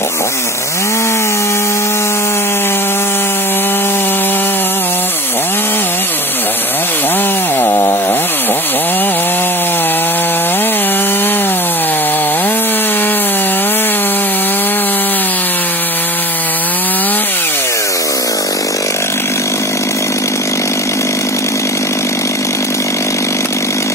Oh,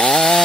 Oh.